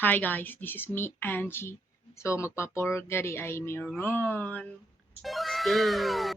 Hi guys, this is me, Angie. So, magpa-porgari ay meron. Let's go!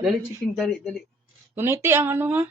Dali, chicken, dali, dali. Kuniti ang ano ha?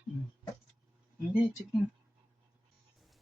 Hindi, chicken.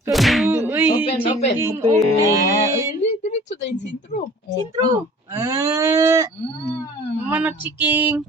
Kalu, uy, Open, open, chiking, open. open. Hindi, diretso na yung sintro. Sintro. Ah, Mm. mana chiking.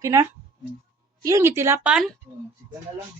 Kina? Yan, gitilapan. Oh, sige na lang.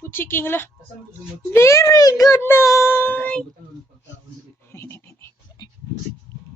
Kuchiking la. Kasama ko sumut. Very good night.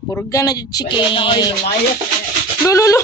Purga na yung chicken. Lumayas. Lululu.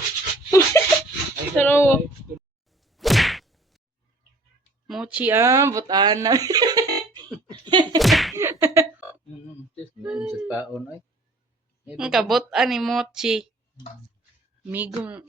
Ay, Pero- ay, Mochi ah, butana. Sa taon ay. Ang kabutan ni Mochi. Mm. Migo.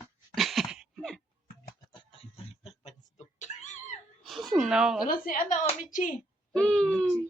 no. Wala si ano, oh, Michi. Hmm.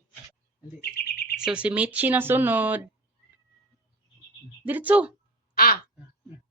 So si Michi na sunod. Diretso. Ah,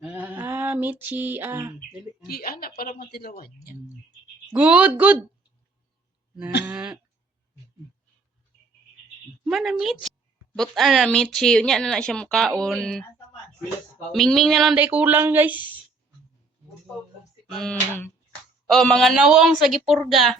Ah. Ah, Michi. Ah. mm, di anak para matilawan niya. Mm. Good, good. Na. Mana Michi? But ana Michi, unya na lang siya mukaon. Mingming na lang day kulang, guys. Mm. Oh, mga nawong sa gipurga.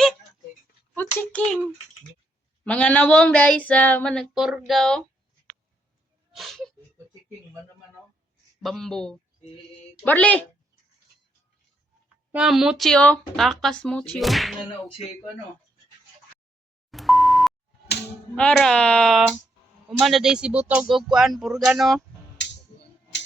Puchiking. Mga nawong guys sa managpurga oh. Bambo. Barley! Ah, muchi oh. Takas muchi oh. Ara. Umana day si Butog og kuan purga no.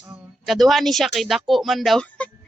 Oh, Kaduha ni siya kay dako man daw.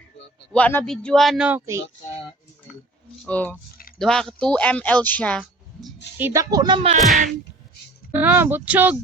Wa na videohan no kay oh. Duha ka 2 ml siya. Kay dako naman. Ah, butchog.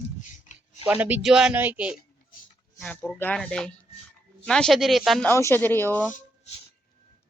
Kuan na videohan no kay na purga na day. Na siya diri tan-aw siya diri oh.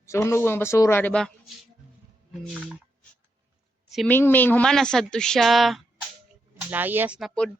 Sunog ang basura, di ba? Hmm. Si Mingming humana sad to siya. Layas na pod.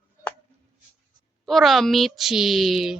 Tora Michi.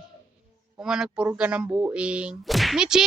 Nga nagpurga ng buing. Michi!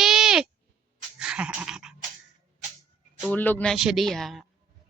Tulog na siya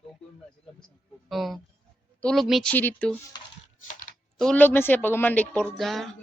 po. Oh. Tulog Michi dito. Tulog na siya pag umandik purga.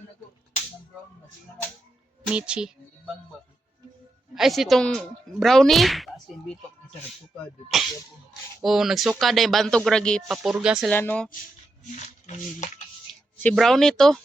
Michi. Ay, si tong brownie. Oh, nagsuka day bantog ragi papurga sila no. Si Brownie to.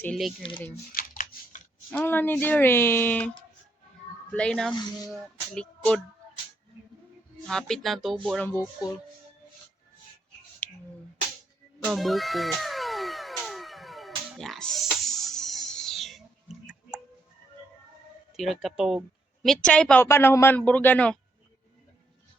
Silig na diri. Ang lani diri. Play na mo likod. Hapit na tubo ng buko. Mm. Oh, buko. Yes. Tirag katog. Mitchay pa pa na human burga no.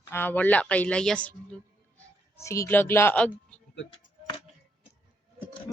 Ah, wala kay layas. Sige glaglaag.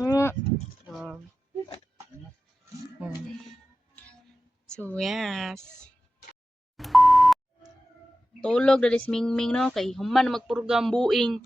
Ah. So, yes. Tulog na dis mingming no kay human magpurga ang buing.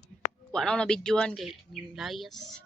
Wa na ako na videohan kay layas.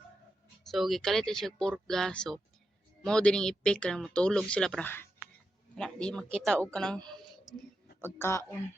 So, gikalit siya purga. So, mo din yung ipik kanang matulog sila para na di makita og kanang pagkaon.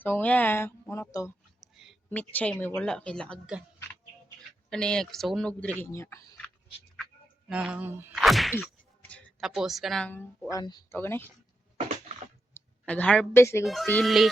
So, yeah, ano to? Meat chay, may wala kay laagan. Ano yung nagsunog diri niya. Eh, tapos kanang, kuan, na eh. Nag-harvest, like, sili.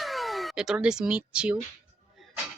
Ito rin this meat chew.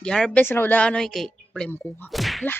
Gi-harvest na wala ano eh, kay, wala mo kuha. Wala.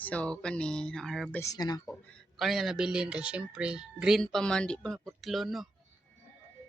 So, kani, na-harvest na nako. Kani na nabilin kay, syempre, green pa man, di pa putlo, no?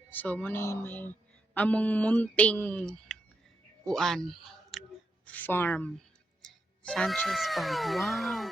So, mo ni may, among munting kuan farm. Sanchez Farm. Wow!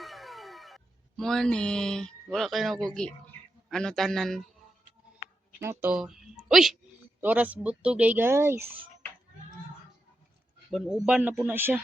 Mo ni wala kayo na kugi. Ano tanan? Mo to. Uy! Oras buto gay guys. Ban-uban na po na siya.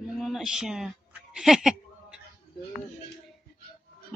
Ano na siya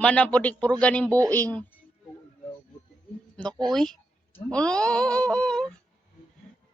mana po dik puro ganing buing Naku, uy. Ano?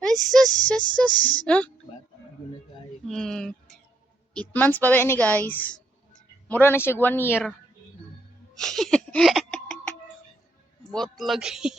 Ay, sus, sus, sus. Kayo. Hmm. Eight months pa ba ni guys? Mura na siya one year. Bot lagi.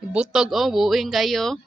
Butog, oh, buing kayo.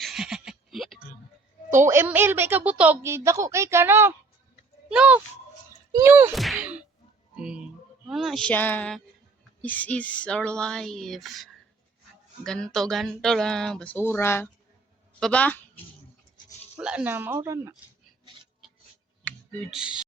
2 ml ba ka butog? Dako kay ka, no? No! No! Hmm. Wala siya. This is our life. Ganto, ganto lang. Basura. Baba? Wala na, maura na. Dudes.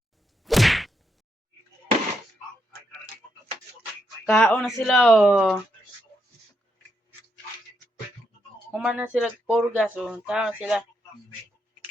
Kao na sila, oh. Human na sila purga, so tao sila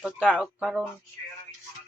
pagkaog karon.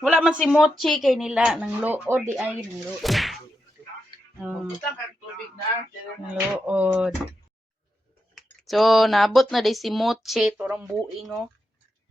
Wala man si Mochi kay nila nang lood di ay nang lood. Um, nang lood. So, naabot na di si Mochi, turang buing oh.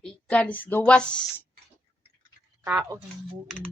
Ika, dis gawas. Kaog ng buing.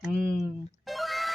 Hmm.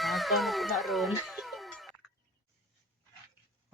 Naka na po na ron.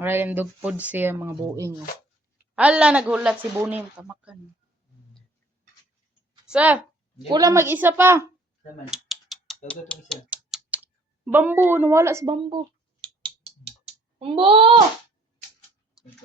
Wala yung dog food siya mga buing oh. Hala, naghulat si Bunim. Tamakan. Sa, kulang mag-isa pa. Naman. Ito ito isa. Bambu, nawala si Bambu. Bambu!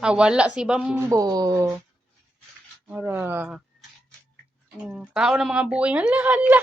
Ah, wala si Bambu. Ara. Mm, tao ng mga buhay. Hala, hala.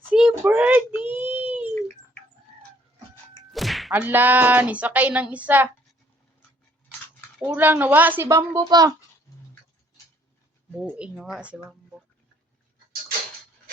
Si Birdie. Hala, nisakay ng isa. Kulang, nawa si Bambu pa. Buing, nawa si Bambu.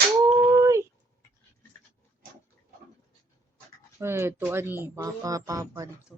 Uy! Eh, ito ani, papa, papa dito.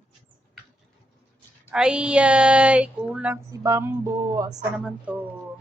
Ay, ay, kulang si Bambu. Asa naman to?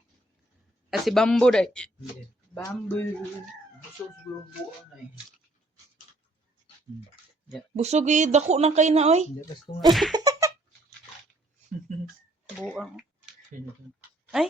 Ah, si Bambu dai. Bambu. Busog buo na eh. Yeah. Busog eh, dako na kay na, oy. Buang. Ay,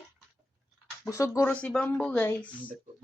busog guro si Bambu, guys. Hindi ko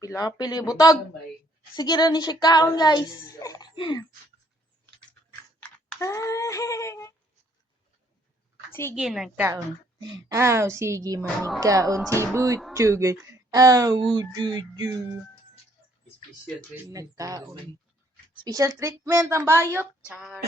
magtiyan. Pila-pili, butog. Sige na ni siya kaon, guys. sige na kaon. Aw, sige man kaon si Butchog. Aw, juju. Special treatment. Nagkaon. Special treatment ang bayot. Char.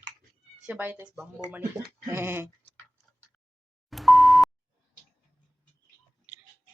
Siya bayot is bambo man ito.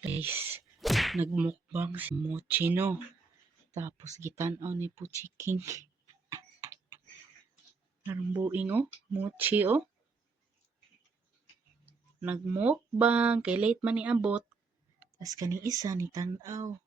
Guys, nagmukbang si Mochi, no? Tapos gitanaw ni Puchi King. Narumbuing, oh. Mochi, oh. Nagmukbang. Kay late man ni abot. Tapos kaning isa ni tanaw.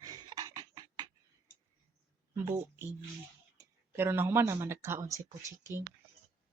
Buing. Pero nahuman naman nagkaon si Puchi King.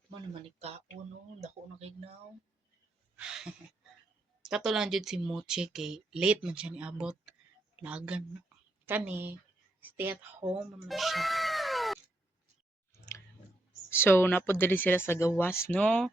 Man naman nagkaon, no? Dako na kay now. Kato lang jud si Mochi kay late man siya ni abot. Lagan. Kani, stay at home man siya. So, napodali sila sa gawas, no?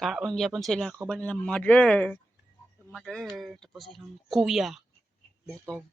Kaon gyapon sila ko ba nila mother. Mother. Tapos silang kuya. Butog.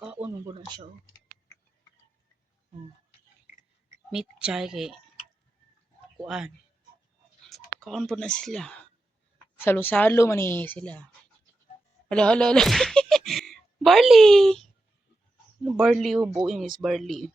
Kaon mo na siya, oh. Hmm. Meat chai kay kuan. Kaon po na sila. Salo-salo man eh sila. Hala, hala, hala. barley! Ano barley o buing is barley.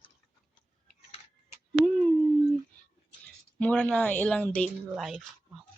Hmm. Mura na ilang daily life. Wow.